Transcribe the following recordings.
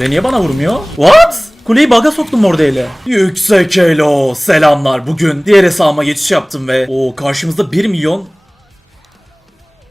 Kule niye bana vurmuyor? What? Kuleyi baga soktum orada ele. Yüksek elo. Selamlar. Bugün diğer hesabıma geçiş yaptım ve o karşımızda 1 milyon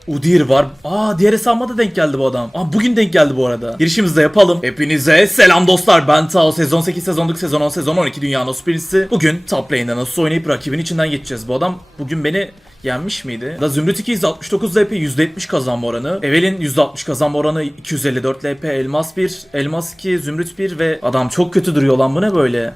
Udir var. Aa diğer hesabıma da denk geldi bu adam. Aa bugün denk geldi bu arada. Girişimizi de yapalım. Hepinize selam dostlar. Ben Tao. Sezon 8, sezon 9, sezon 10, sezon 12 Dünya Nos Prince'i. Bugün top lane'de nasıl oynayıp rakibin içinden geçeceğiz. Bu adam bugün beni yenmiş miydi? Da Zümrüt 2 169 LP %70 kazanma oranı. Evelin %60 kazanma oranı 254 LP. Elmas 1, Elmas 2, Zümrüt 1 ve adam çok kötü duruyor lan bu ne böyle?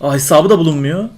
Aa hesabı da bulunmuyor.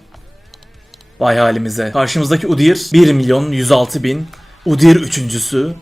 Vay halimize. Karşımızdaki Udyr 1 milyon 106 bin. Udyr üçüncüsü.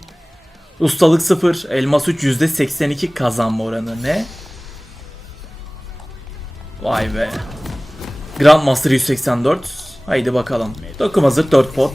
Ustalık 0, elmas 3 %82 kazanma oranı ne? Vay be. Grandmaster 184. Haydi bakalım. Dokum hazır 4 pot.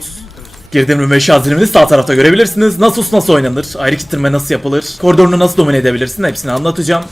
Girdim rümeşi hazırımını sağ tarafta görebilirsiniz. Nasus nasıl oynanır? Ayrı kitirme nasıl yapılır? Koridorunu nasıl domine edebilirsin? Hepsini anlatacağım.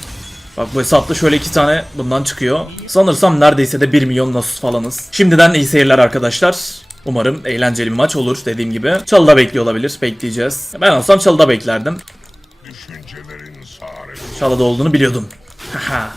Bak bu hesapta şöyle iki tane bundan çıkıyor. Sanırsam neredeyse de 1 milyon Nasus falanız. Şimdiden iyi seyirler arkadaşlar. Umarım eğlenceli bir maç olur dediğim gibi. Çalıda bekliyor olabilir. Bekleyeceğiz. Ben olsam çalıda beklerdim. Çalıda olduğunu biliyordum.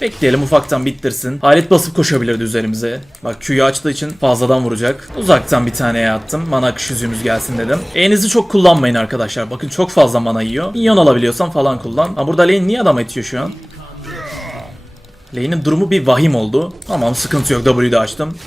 Bekleyelim ufaktan bittirsin. Alet basıp koşabilirdi üzerimize. Bak Q'yu açtığı için fazladan vuracak. Uzaktan bir taneye attım. Mana akış yüzüğümüz gelsin dedim. E'nizi çok kullanmayın arkadaşlar. Bakın çok fazla mana yiyor. Minyon alabiliyorsan falan kullan. Ha burada lane niye adam etiyor şu an? Lane'in durumu bir vahim oldu. Tamam sıkıntı yok da açtım.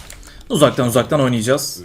Uzaktan uzaktan oynayacağız.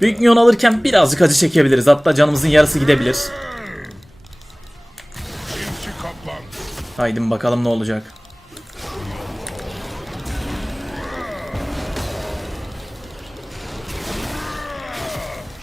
Büyük minyon alırken birazcık acı çekebiliriz. Hatta canımızın yarısı gidebilir. Haydi bakalım ne olacak.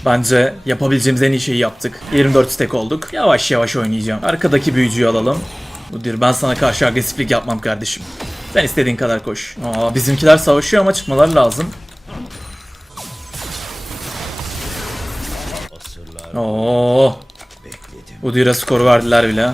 Bence yapabileceğimiz en iyi şeyi yaptık. 24 stack olduk. Yavaş yavaş oynayacağım. Arkadaki büyücüyü alalım. Mudir ben sana karşı agresiflik yapmam kardeşim. Sen istediğin kadar koş. Aa, bizimkiler savaşıyor ama çıkmaları lazım. Oo. Udyr'a skor verdiler bile.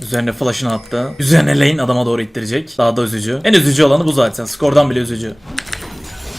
Üzerine flash'ını attı. Üzerine lane adama doğru ittirecek. Daha da üzücü. En üzücü olanı bu zaten. Skordan bile üzücü.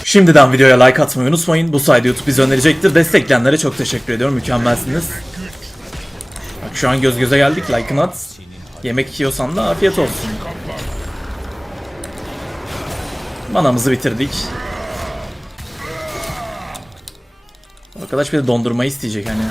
Şimdiden videoya like atmayı unutmayın. Bu sayede YouTube bizi önerecektir. Destekleyenlere çok teşekkür ediyorum. Mükemmelsiniz. Bak şu an göz göze geldik. Like'ını at. Yemek yiyorsan da afiyet olsun. Manamızı bitirdik. Arkadaş bir de dondurma isteyecek hani.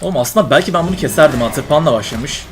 Oğlum aslında belki ben bunu keserdim ha. Tırpanla başlamış.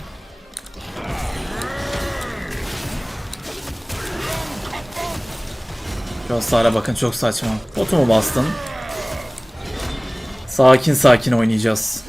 Hasara bakın çok saçma. Botumu bastın. Sakin sakin oynayacağız.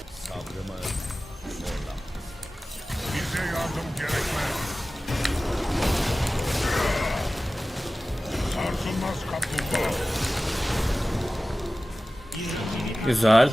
Güzel.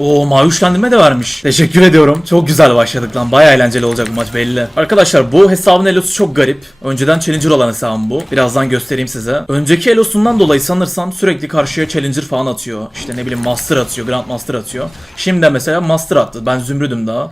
Oo mavi de vermiş. Teşekkür ediyorum. Çok güzel başladık lan. Baya eğlenceli olacak bu maç belli. Arkadaşlar bu hesabın elosu çok garip. Önceden Challenger olan hesabım bu. Birazdan göstereyim size. Önceki elosundan dolayı sanırsam sürekli karşıya Challenger falan atıyor. İşte ne bileyim Master atıyor, Grand Master atıyor. Şimdi de mesela Master attı. Ben Zümrüdüm daha.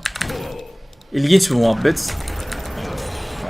İlginç bir muhabbet.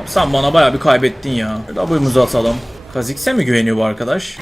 Sen bana baya bir kaybettin ya. W'muzu atalım. Kha'Zix'e mi güveniyor bu arkadaş?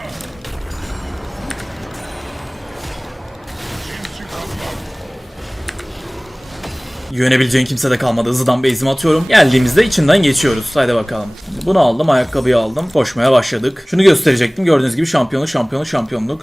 Güvenebileceğin kimse de kalmadı. Hızlıdan base'imi atıyorum. Geldiğimizde içinden geçiyoruz. Haydi bakalım. Bunu aldım. Ayakkabıyı aldım. Koşmaya başladık. Şunu gösterecektim. Gördüğünüz gibi şampiyonluk, şampiyonluk, şampiyonluk.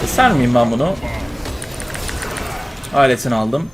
Keser miyim ben bunu? Aletini aldım.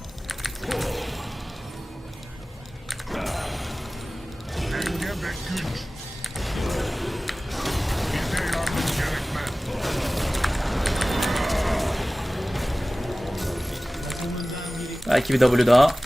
Belki bir W daha.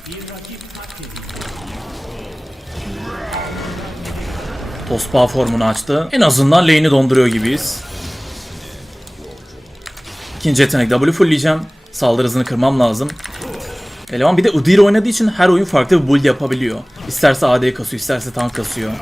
Tospa formunu açtı. En azından lane'i donduruyor gibiyiz. İkinci yetenek W fullleyeceğim. Saldırı hızını kırmam lazım. Eleman bir de Udyr oynadığı için her oyun farklı bir build yapabiliyor. İsterse AD kasıyor, isterse tank kasıyor.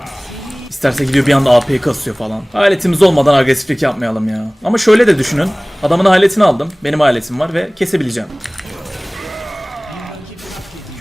İsterse gidiyor bir anda AP kasıyor falan. Aletimiz olmadan agresiflik yapmayalım ya. Ama şöyle de düşünün. Adamın aletini aldım. Benim aletim var ve kesebileceğim.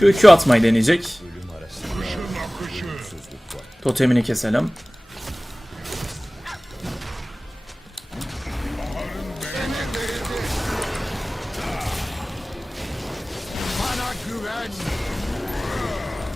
Q, Q atmayı deneyecek. Totemini keselim.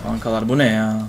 Kankalar bu ne ya?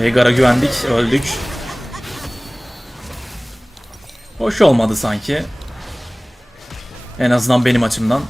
Veigar'a güvendik, öldük. Hoş olmadı sanki. En azından benim açımdan.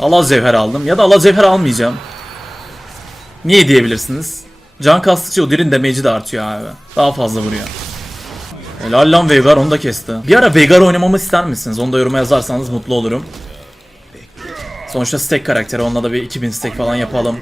Allah zevher aldım ya da Allah zevher almayacağım. Niye diyebilirsiniz? Can kastıkça Udir'in damage'i de artıyor abi. Daha fazla vuruyor. Helal lan Veigar onu da kesti. Bir ara Veigar oynamamı ister misiniz? Onu da yoruma yazarsanız mutlu olurum. Sonuçta stack karakteri onunla da bir 2000 stack falan yapalım.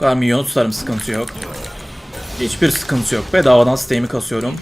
Kadar tutarım sıkıntı yok. Hiçbir sıkıntı yok. Bedavadan stack'imi kasıyorum.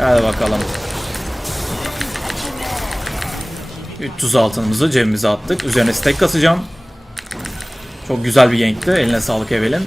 Hadi bakalım. 300 altınımızı cebimize attık. Üzerine stack kasacağım. Çok güzel bir gankti. Eline sağlık Evelyn.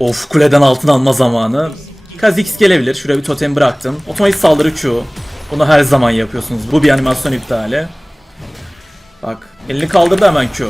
Of kuleden altın alma zamanı. Kha'Zix gelebilir. Şuraya bir totem bıraktım. Otomatik saldırı Q. Bunu her zaman yapıyorsunuz. Bu bir animasyon iptali. Bak elini kaldırdı hemen Q.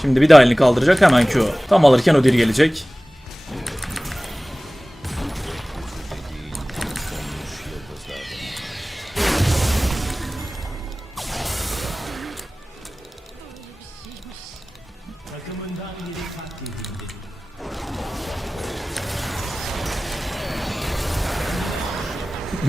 Şimdi bir daha elini kaldıracak hemen Q. Tam alırken Udyr gelecek.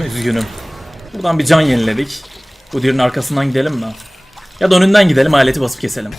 Üzgünüm. Buradan bir can yeniledik. Bu diğerinin arkasından gidelim mi? Ya da önünden gidelim aleti basıp keselim.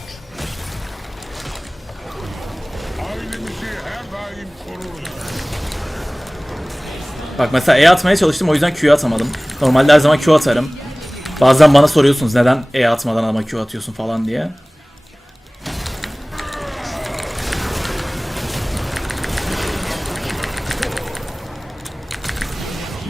Bak mesela E atmaya çalıştım o yüzden Q'yu atamadım. Normalde her zaman Q atarım. Bazen bana soruyorsunuz neden E atmadan ama Q atıyorsun falan diye.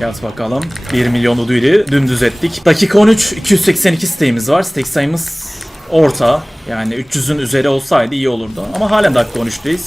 Yat bakalım. 1 milyon uduyla dümdüz ettik. Dakika 13, 282 steğimiz var. Stek sayımız orta. Yani 300'ün üzeri olsaydı iyi olurdu. Ama halen dakika 13'teyiz.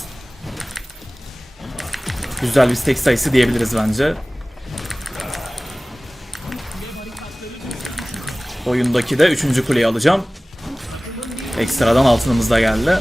Güzel bir stek sayısı diyebiliriz bence. Oyundaki de 3. kuleyi alacağım. Ekstradan altınımız da geldi.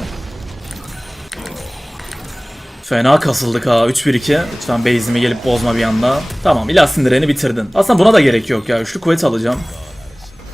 Fena kasıldık ha 3-1-2. Lütfen base'imi gelip bozma bir anda. Tamam ilah sindireni bitirdin. Aslında buna da gerek yok ya. Üçlü kuvvet alacağım.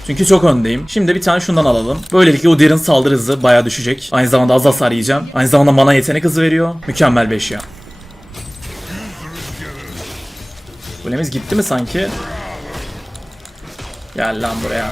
Çünkü çok öndeyim. Şimdi bir tane şundan alalım. Böylelikle o derin saldırı hızı bayağı düşecek. Aynı zamanda az hasar yiyeceğim. Aynı zamanda mana yetenek hızı veriyor. Mükemmel 5 ya. Kulemiz gitti mi sanki? Gel lan buraya.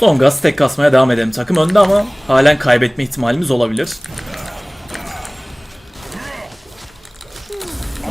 Son gaz tek kasmaya devam edelim. Takım önde ama halen kaybetme ihtimalimiz olabilir.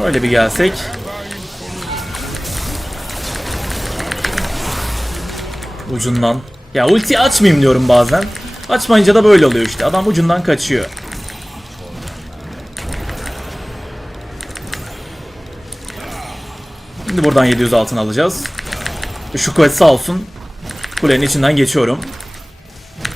Öyle bir gelsek. Ucundan. Ya ulti açmayayım diyorum bazen. Açmayınca da böyle oluyor işte. Adam ucundan kaçıyor. Şimdi buradan 700 altın alacağız. Şu kuvvet sağ olsun. Kulenin içinden geçiyorum.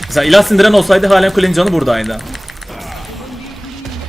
Mesela ilah sindiren olsaydı halen kulenin canı buradaydı.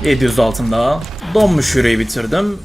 700 altın daha. Donmuş yüreği bitirdim.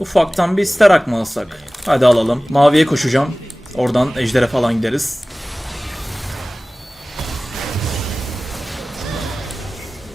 Ufaktan bir sterak mı alsak? Hadi alalım. Maviye koşacağım. Oradan ejdere falan gideriz.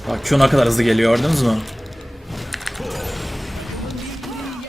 Bak Q ne kadar hızlı geliyor gördünüz mü?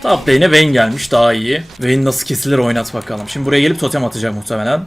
Top lane'e Vayne gelmiş daha iyi. Vayne nasıl kesilir oynat bakalım. Şimdi buraya gelip totem atacak muhtemelen.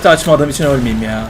Ulti açmadığım için ölmeyeyim ya.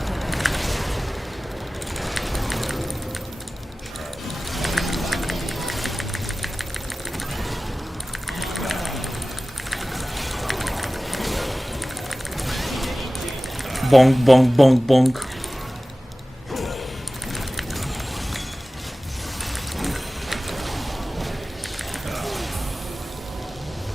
Bong bong bong bong.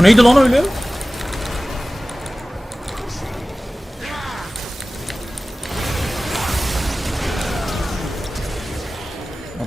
O neydi lan öyle?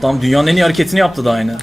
Adam dünyanın en iyi hareketini yaptı da aynı.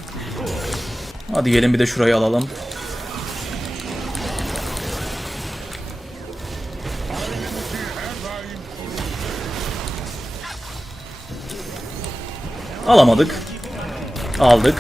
Hadi gelin bir de şurayı alalım. Alamadık. Aldık.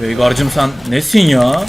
Veigar'cım sen nesin ya?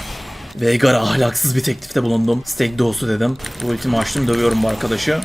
Veigar'a ahlaksız bir teklifte bulundum. Stake doğusu dedim. Bu ultimi açtım dövüyorum bu arkadaşı.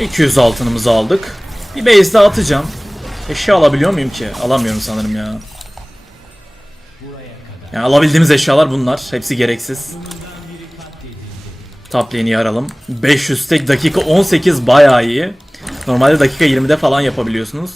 ...200 altınımızı aldık. Bir base daha atacağım. Eşya alabiliyor muyum ki? Alamıyorum sanırım ya. Yani alabildiğimiz eşyalar bunlar. Hepsi gereksiz. Top yaralım. 500 tek dakika 18 bayağı iyi. Normalde dakika 20'de falan yapabiliyorsunuz.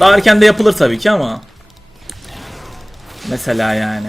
Daha erken de yapılır tabii ki ama. Mesela yani.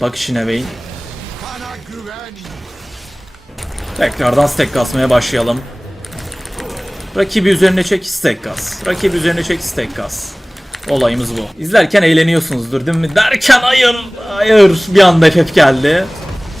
Bak işine Tekrardan stack kasmaya başlayalım. Rakibi üzerine çek stack kas. Rakibi üzerine çek stack kas. Olayımız bu. İzlerken eğleniyorsunuzdur değil mi? Derken hayır, hayır. Bir anda FF geldi.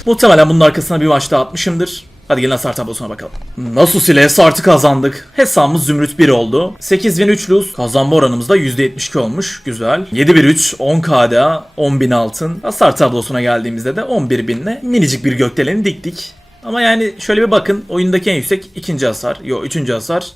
Muhtemelen bunun arkasına bir maç daha atmışımdır. Hadi gelin hasar tablosuna bakalım. Nasus ile Sart'ı kazandık. Hesabımız Zümrüt 1 oldu. 8003 luz. Kazanma oranımız da %72 olmuş. Güzel. 7003, 10k'da, 10.000 altın. Hasar tablosuna geldiğimizde de 11.000 ile minicik bir gökdeleni diktik. Ama yani şöyle bir bakın. Oyundaki en yüksek ikinci hasar. Yo üçüncü hasar.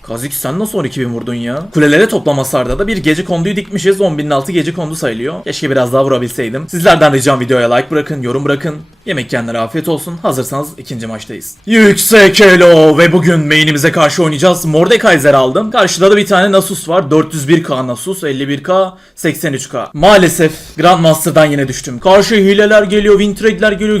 Kazik sen nasıl 12.000 vurdun ya? Kulelere toplam hasarda da bir gece konduyu dikmişiz. 10.000'in altı gece kondu sayılıyor. Keşke biraz daha vurabilseydim. Sizlerden ricam videoya like bırakın, yorum bırakın. Yemek yiyenlere afiyet olsun. Hazırsanız ikinci maçtayız. Yüksek elo ve bugün main'imize karşı oynayacağız. Mordekaiser aldım. Karşıda da bir tane Nasus var. 401k Nasus, 51k, 83k. Maalesef Grandmaster'dan yine düştüm. Karşı hileler geliyor, win geliyor.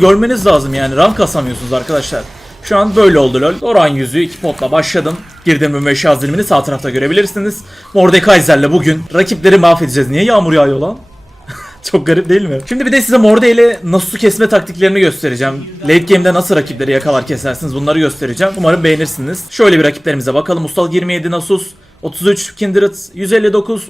Görmeniz lazım yani. Rank kasamıyorsunuz arkadaşlar. Şu an böyle oldu lol. Oran yüzü iki potla başladım. Girdim mümeşi hazırımını sağ tarafta görebilirsiniz. Mordekaiser'le bugün rakipleri mahvedeceğiz. Niye yağmur yağıyor lan? Çok garip değil mi? Şimdi bir de size Morde ile Nasus'u kesme taktiklerini göstereceğim. Late game'de nasıl rakipleri yakalar kesersiniz bunları göstereceğim. Umarım beğenirsiniz. Şöyle bir rakiplerimize bakalım. Ustal 27 Nasus, 33 Kindred, 159.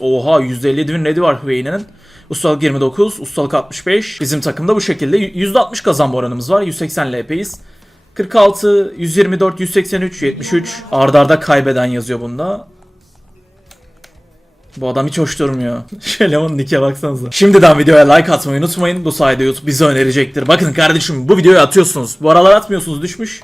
Oha 157 win ready var Hüveyne'nin. Ustalık 29, ustalık 65. Bizim takımda bu şekilde %60 kazanma oranımız var. 180 LP'yiz. 46, 124, 183, 73. Ardarda arda kaybeden yazıyor bunda. Bu adam hiç hoş durmuyor. Şöyle onun nike baksanıza. Şimdiden videoya like atmayı unutmayın. Bu sayede YouTube bizi önerecektir. Bakın kardeşim bu videoyu atıyorsunuz. Bu aralar atmıyorsunuz düşmüş.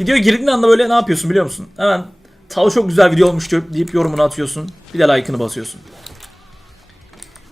Video girdiğin anda böyle ne yapıyorsun biliyor musun? Hemen Tav çok güzel video olmuş deyip yorumunu atıyorsun. Bir de like'ını basıyorsun.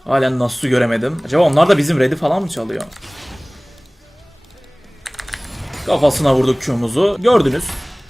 Halen Nasus'u göremedim. Acaba onlar da bizim ready falan mı çalıyor? Kafasına vurduk Q'muzu. Gördünüz.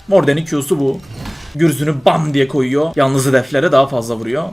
Morden'in Q'su bu. Gürzünü bam diye koyuyor. Yalnız hedeflere daha fazla vuruyor.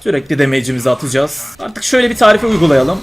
Sürekli damage'imizi atacağız. Artık şöyle bir tarife uygulayalım.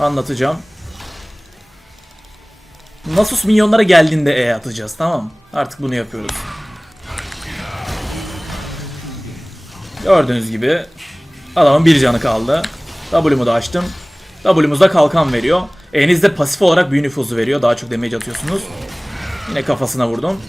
Anlatacağım. Nasus minyonlara geldiğinde E atacağız tamam? Artık bunu yapıyoruz. Gördüğünüz gibi adamın bir canı kaldı. W'mu da açtım. W'muzda kalkan veriyor. E'niz de pasif olarak büyü nüfuzu veriyor. Daha çok damage atıyorsunuz. Yine kafasına vurdum.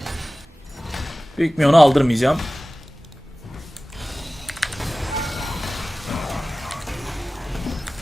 Büyük minyonu aldırmayacağım.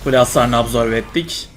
Kule hasarını absorbe ettik.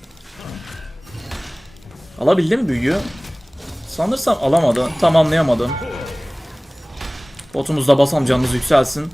Alabildi mi büyüyü? Sanırsam alamadı. Tamamlayamadım. Botumuzda basalım canımız yükselsin.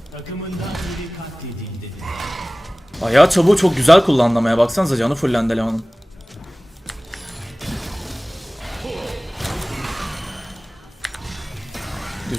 Ayağı çabuğu çok güzel kullanmaya baksanıza canı fullendi elemanın.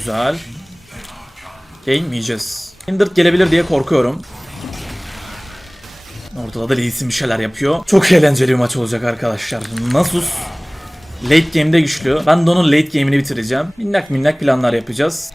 Güzel. Yiyeceğiz? Hindert gelebilir diye korkuyorum. Ortada da Lee Sin bir şeyler yapıyor. Çok eğlenceli bir maç olacak arkadaşlar. Nasus late game'de güçlü. Ben de onun late game'ini bitireceğim. Minnak minnak planlar yapacağız.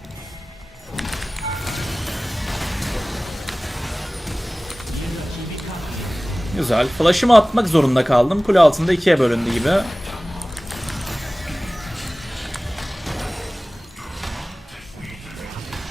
Güzel. Flash'ımı atmak zorunda kaldım. Kule altında ikiye bölündü gibi.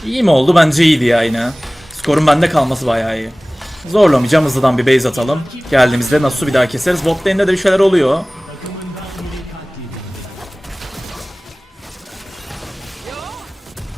İyi mi oldu? Bence iyiydi ya yine. Skorun bende kalması bayağı iyi. Zorlamayacağım. Hızlıdan bir base atalım. Geldiğimizde Nasus'u bir daha keseriz. Bot lane'de de bir şeyler oluyor.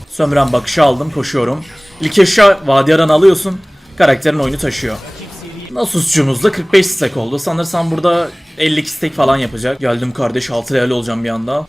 Sömüren bakışı aldım. Koşuyorum. İlk eşya Vadiyaran alıyorsun. Karakterin oyunu taşıyor. Nasus'cumuzda 45 stack oldu. Sanırsam burada 52 stack falan yapacak. Geldim kardeş 6 level olacağım bir anda.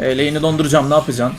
E, lane'i donduracağım ne yapacaksın?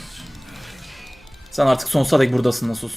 Sen artık sonsuza dek buradasın Nasus.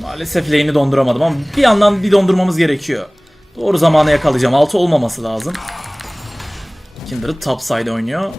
Maalesef lane'i donduramadım ama bir yandan bir dondurmamız gerekiyor. Doğru zamana yakalayacağım. 6 olmaması lazım. Kindred top side oynuyor.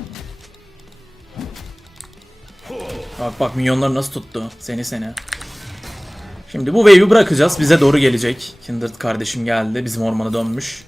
Bak bak minyonları nasıl tuttu. Seni seni. Şimdi bu wave'i bırakacağız. Bize doğru gelecek. Kindred kardeşim geldi. Bizim ormana dönmüş.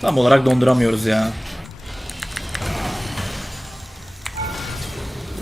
Tam olarak donduramıyoruz ya.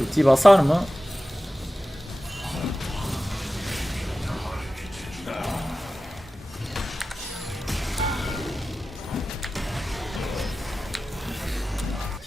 Ulti basar mı?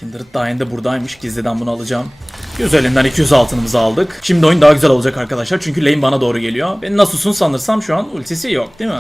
Kindred Dyne de buradaymış. Gizliden bunu alacağım. Güzelinden 200 altınımızı aldık. Şimdi oyun daha güzel olacak arkadaşlar. Çünkü lane bana doğru geliyor. Benim Nasus'un sanırsam şu an ultisi yok değil mi?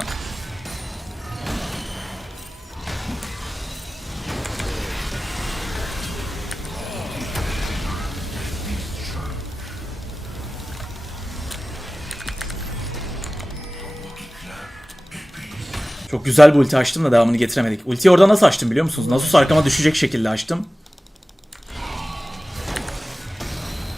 Çok güzel bir ulti açtım da devamını getiremedik. Ultiyi orada nasıl açtım biliyor musunuz? Nasus arkama düşecek şekilde açtım.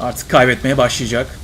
Artık kaybetmeye başlayacak.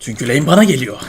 Çünkü lane bana geliyor.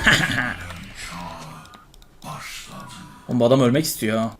Oğlum bu adam ölmek istiyor ha.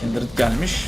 Kindred gelmiş.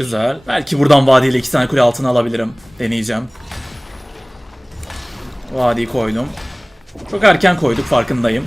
Güzel. Belki buradan vadiyle iki tane kule altına alabilirim. Deneyeceğim. Vadiyi koydum. Çok erken koyduk farkındayım.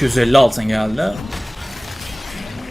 ...250 altın geldi.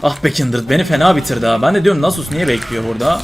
Ah be Kindred beni fena bitirdi ha. Ben de diyorum Nasus niye bekliyor burada?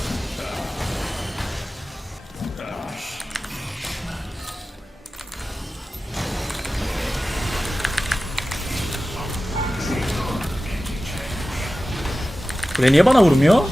Kule niye bana vurmuyor?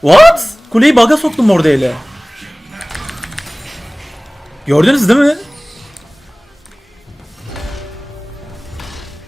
What? Kuleyi baga soktum orada ele. Gördünüz değil mi?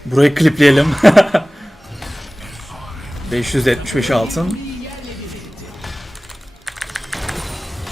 Burayı klipleyelim. 575 altın.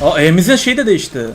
Aa E'mizin şey de değişti.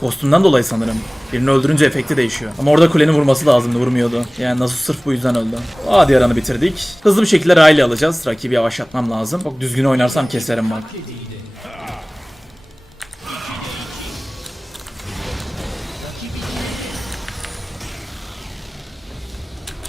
Kostümden dolayı sanırım. Birini öldürünce efekti değişiyor. Ama orada kulenin vurması lazımdı vurmuyordu. Yani nasıl sırf bu yüzden öldü. Aa diğer anı bitirdik. Hızlı bir şekilde Riley alacağız. Rakibi yavaşlatmam lazım. Çok düzgün oynarsam keserim bak.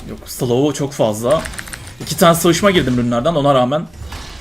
Yok slow'u çok fazla. İki tane savaşma girdim ürünlerden ona rağmen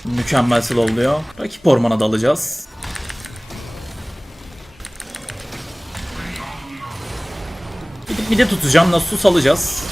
mükemmel slow oluyor. Rakip ormana dalacağız. Gidip mide tutacağım. Nasıl salacağız?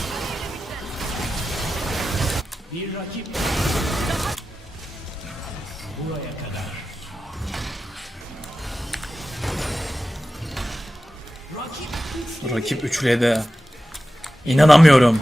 Rakip üçledi. İnanamıyorum.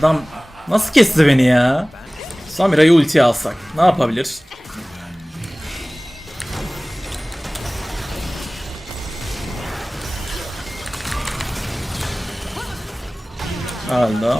Adam nasıl kesti beni ya? Samira'yı ultiye alsak ne yapabilir? Öldü.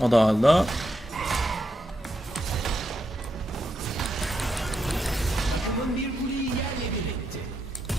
O da öldü.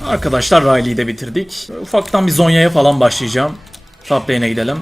Arkadaşlar Riley'i de bitirdik. Ufaktan bir Zonya'ya falan başlayacağım. Top lane'e gidelim.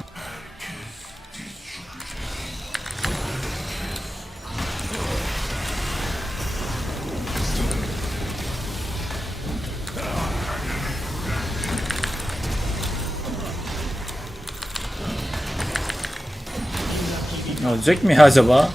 Ölecek mi acaba?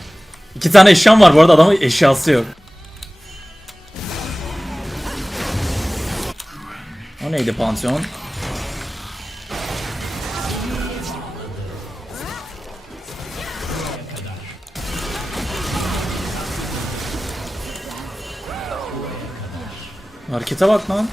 İki tane eşyam var bu arada adamın eşyası yok. Bu neydi pansiyon? Harekete bak lan.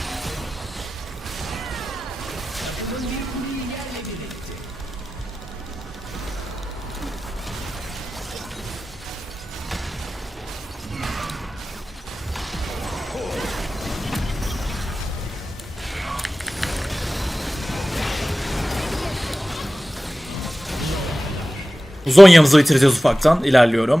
Zonya'mızı bitireceğiz ufaktan. İlerliyorum.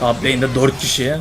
Top lane'de 4 kişi.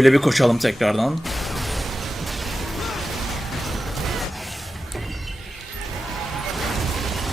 Öyle bir koşalım tekrardan.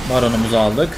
Baronumuzu aldık.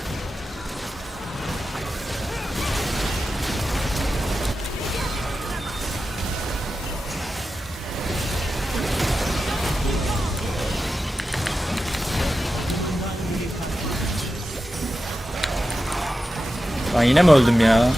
Ben yine mi öldüm ya?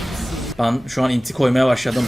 Ben şu an inti koymaya başladım.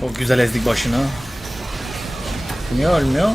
Çok güzel ezdik başını. Niye ölmüyor?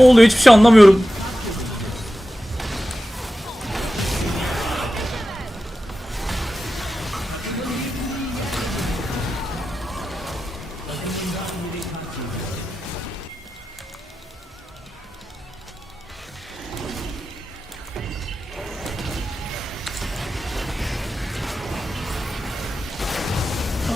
Oluyor hiçbir şey anlamıyorum.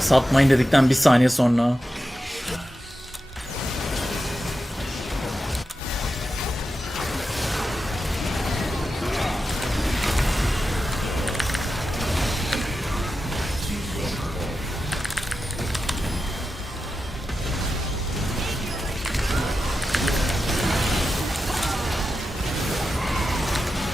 Satmayın dedikten bir saniye sonra.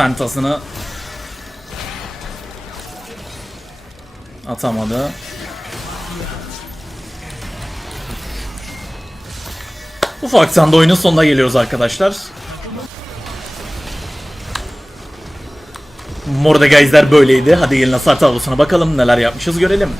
pentasını atamadı. Ufaktan da oyunun sonuna geliyoruz arkadaşlar. Mordegaiser böyleydi. Hadi gelin hasar tablosuna bakalım neler yapmışız görelim.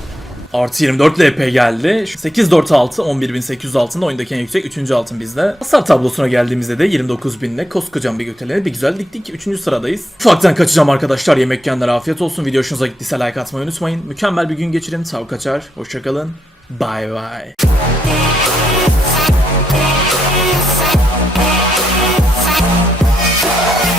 Artı 24 LP geldi. 846 11806'ın oyundaki en yüksek 3. altın bizde. Hasar tablosuna geldiğimizde de 29000'le koskocaman bir götelerini bir güzel diktik. 3. sıradayız. Ufaktan kaçacağım arkadaşlar. Yemek yiyenlere afiyet olsun. Video hoşunuza gittiyse like atmayı unutmayın. Mükemmel bir gün geçirin. Tav kaçar. Hoşçakalın. Bye bye.